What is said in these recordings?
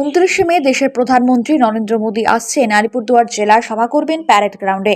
উনত্রিশে মে দেশের প্রধানমন্ত্রী নরেন্দ্র মোদী আসছেন আলিপুরদুয়ার জেলার সভা করবেন প্যারেড গ্রাউন্ডে।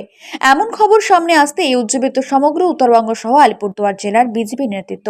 এমন খবর সামনে আসতেই উজ্জীবিত সমগ্র উত্তরবঙ্গ সহ আলিপুরদুয়ার জেলার বিজেপি নেতৃত্ব।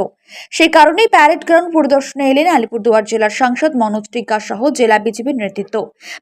সেই কারণেই প্যারেড গ্রাউন্ড পরিদর্শনে এলেন আলিপুরদুয়ার জেলার সাংসদ মনোজ টিক্কা সহ জেলা বিজেপির নেতৃত্ব।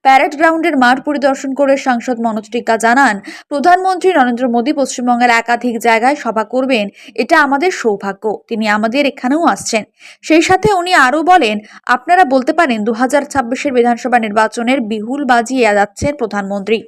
প্যারেড গ্রাউন্ডের মাঠ পরিদর্শন করে সাংসদ মনোজ টিক্কা জানান, প্রধানমন্ত্রী নরেন্দ্র মোদী পশ্চিমবঙ্গের একাধিক জায়গায় সভা করবেন, এটা আমাদের সৌভাগ্য, তিনি আমাদের এখানেও আসছেন। সেই সাথে উনি আরও বলেন, আপনারা বলতে পারেন দু হাজার ছাব্বিশের বিধানসভা নির্বাচনের বিহুল বাজিয়ে যাচ্ছেন প্রধানমন্ত্রী।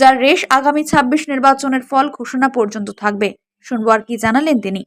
যার রেশ আগামী ছাব্বিশ নির্বাচনের ফল ঘোষণা পর্যন্ত থাকবে। শুনব আর কি জানালেন তিনি।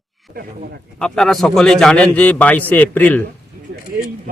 আপনারা সকলেই জানেন যে বাইশে এপ্রিল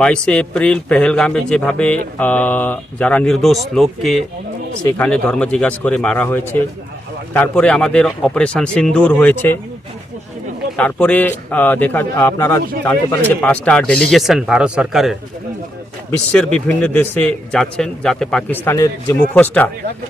বাইশে এপ্রিল পেহেলগামে যেভাবে যারা নির্দোষ লোককে সেখানে ধর্ম জিজ্ঞাসা করে মারা হয়েছে, তারপরে আমাদের অপারেশন সিন্দুর হয়েছে তারপরে দেখা, আপনারা জানতে পারেন যে পাঁচটা ডেলিগেশন ভারত সরকারের বিশ্বের বিভিন্ন দেশে যাচ্ছেন যাতে পাকিস্তানের যে মুখোশটা,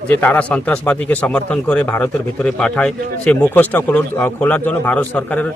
যে তারা সন্ত্রাসবাদীকে সমর্থন করে ভারতের ভিতরে পাঠায়, সেই মুখোশটা খোলার- জন্য ভারত সরকারের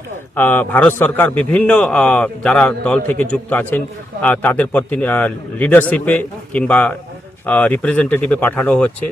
ভারত সরকার বিভিন্ন যারা দল থেকে যুক্ত আছেন তাদের প্রতি লিডারশিপে কিংবা রিপ্রেজেন্টেটিভে পাঠানো হচ্ছে।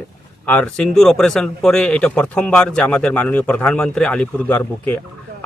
আর সিন্দুর অপারেশন পরে এটা প্রথমবার যে আমাদের মাননীয় প্রধানমন্ত্রী আলিপুরদুয়ার বুকে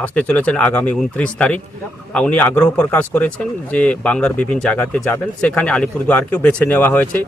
আসতে চলেছেন আগামী উনত্রিশ তারিখ। উনি আগ্রহ প্রকাশ করেছেন যে বাংলার বিভিন্ন জায়গাতে যাবেন। সেখানে আলিপুরদুয়ারকেও বেছে নেওয়া হয়েছে।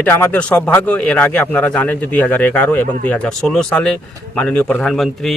এটা আমাদের সৌভাগ্য। এর আগে আপনারা জানেন যে দুই হাজার এগারো এবং দুই হাজার ষোলো সালে মাননীয় প্রধানমন্ত্রী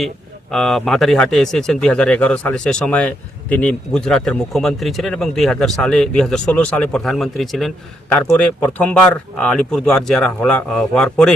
মাদারিহাটে এসেছেন। দুই হাজার এগারো সালে সে সময় তিনি গুজরাটের মুখ্যমন্ত্রী ছিলেন এবং দুই হাজার সালে, দুই হাজার ষোলো সালে প্রধানমন্ত্রী ছিলেন। তারপরে প্রথমবার আলিপুরদুয়ার হলা হওয়ার পরে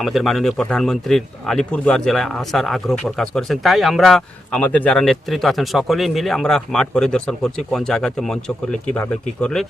আমাদের মাননীয় প্রধানমন্ত্রীর আলিপুরদুয়ার জেলায় আসার আগ্রহ প্রকাশ করেছেন। তাই আমরা আমাদের যারা নেতৃত্ব আছেন, সকলেই মিলে আমরা মাঠ পরিদর্শন করছি, কোন জায়গাতে মঞ্চ করলে, কীভাবে, কি করলে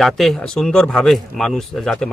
যাতে সুন্দরভাবে মানুষ, যাতে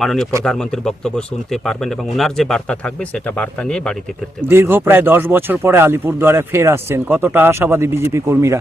মাননীয় প্রধানমন্ত্রীর বক্তব্য শুনতে পারবেন এবং ওনার যে বার্তা থাকবে, সেটা বার্তা নিয়ে বাড়িতে ফিরতে দীর্ঘ প্রায় দশ বছর পরে আলিপুরদুয়ারে ফের আসছেন। কতটা আশাবাদী বিজেপি কর্মীরা?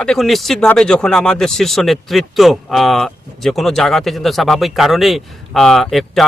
আর দেখুন, নিশ্চিতভাবে যখন আমাদের শীর্ষ নেতৃত্ব যে কোনো জায়গাতে যেন স্বাভাবিক কারণেই একটা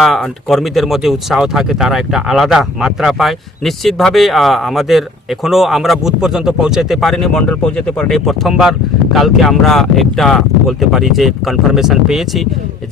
কর্মীদের মধ্যে উৎসাহ থাকে, তারা একটা আলাদা মাত্রা পায়। নিশ্চিতভাবে আমাদের এখনও আমরা বুথ পর্যন্ত পৌঁছাতে পারিনি, মণ্ডল পৌঁছাতে পারিনি। এই প্রথমবার কালকে আমরা একটা বলতে পারি যে কনফার্মেশন পেয়েছি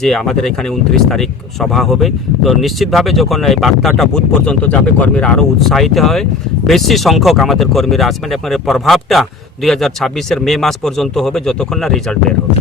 যে আমাদের এখানে উনত্রিশ তারিখ সভা হবে। তো নিশ্চিতভাবে যখন এই বার্তাটা বুথ পর্যন্ত যাবে কর্মীরা আরও উৎসাহিত হয়। বেশি সংখ্যক আমাদের কর্মীরা আসবেন। এবং এর প্রভাবটা দুই হাজার ছাব্বিশের মে মাস পর্যন্ত হবে যতক্ষণ না রেজাল্ট বের হবে।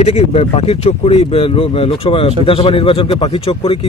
এটা কি পাখির চোখ করেই লোকসভা বিধানসভা নির্বাচনকে পাখির চোখ করে কি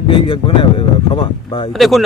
সভা দেখুন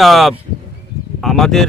আমাদের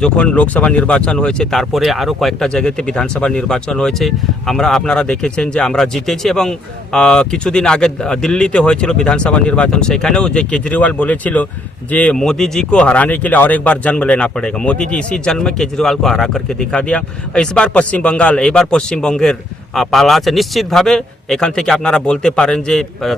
যখন লোকসভা নির্বাচন হয়েছে তারপরে আরও কয়েকটা জায়গাতে বিধানসভা নির্বাচন হয়েছে আমরা আপনারা দেখেছেন যে আমরা জিতেছি এবং আহ, কিছুদিন আগে দিল্লিতে হয়েছিল বিধানসভা নির্বাচন সেখানেও যে কেজরিওয়াল বলেছিল যে मोदी जी को हराने के लिए और एक बार जन्म लेना पड़ेगा मोदी जी इसी जन्म में केजरीवाल को हरा करके दिखा दिया इस बार পশ্চিম বাঙ্গাল এবার পশ্চিমবঙ্গের আহ, পালা আছে। নিশ্চিতভাবে এখান থেকে আপনারা বলতে পারেন যে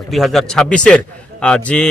দুই হাজার ছাব্বিশের যে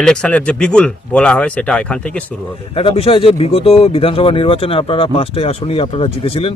ইলেকশনের যে বিগুল বলা হয়, সেটা এখান থেকে শুরু হবে। একটা বিষয় যে, বিগত বিধানসভা নির্বাচনে আপনারা পাঁচটাই আসনই আপনারা জিতেছিলেন।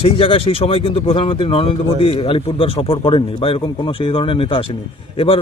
সেই জায়গায় সেই সময় কিন্তু প্রধানমন্ত্রী নরেন্দ্র মোদী আলিপুরদুয়ার সফর করেননি বা এরকম কোনো সেই ধরনের নেতা আসেনি। এবার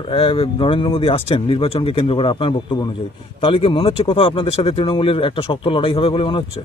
নরেন্দ্র মোদী আসছেন নির্বাচনকে কেন্দ্র করে, আপনার বক্তব্য অনুযায়ী। তাহলে কি মনে হচ্ছে কোথাও আপনাদের সাথে তৃণমূলের একটা শক্ত লড়াই হবে বলে মনে হচ্ছে?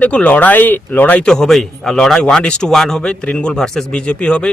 দেখুন, লড়াই লড়াই তো হবেই। আর লড়াই ওয়ান ইস টু ওয়ান হবে, তৃণমূল ভার্সেস বিজেপি হবে।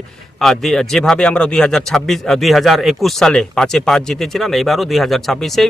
আর যেভাবে আমরা দুই হাজার ছাব্বিশ দুই হাজার একুশ সালে পাঁচে পাঁচ জিতেছিলাম এবারও দুই হাজার ছাব্বিশে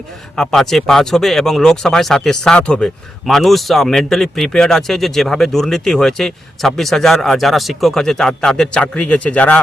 পাঁচে পাঁচ হবে এবং লোকসভায় সাথে সাত হবে। মানুষ মেন্টালি প্রিপেয়ার্ড আছে যে যেভাবে দুর্নীতি হয়েছে, ছাব্বিশ হাজার যারা শিক্ষক আছে তাদের চাকরি গেছে, যারা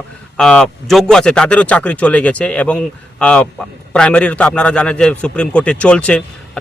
যোগ্য আছে, তাদেরও চাকরি চলে গেছে এবং প্রাইমারির তো আপনারা জানেন যে সুপ্রিম কোর্টে চলছে।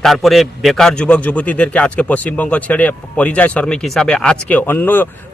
তারপরে বেকার যুবক যুবতীদেরকে আজকে পশ্চিমবঙ্গ ছেড়ে পরিযায় শ্রমিক হিসাবে আজকে অন্য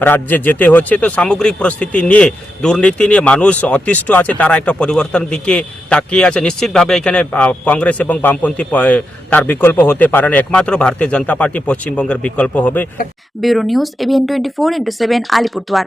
রাজ্যে যেতে হচ্ছে। তো সামগ্রিক পরিস্থিতি নিয়ে, দুর্নীতি নিয়ে মানুষ অতিষ্ঠ আছে, তারা একটা পরিবর্তন দিকে তাকিয়ে আছে। নিশ্চিতভাবে এখানে কংগ্রেস এবং বামপন্থী তার বিকল্প হতে পারে না। একমাত্র ভারতীয় জনতা পার্টি পশ্চিমবঙ্গের বিকল্প হবে। Bureau news ABN twenty four into seven Alipurduar.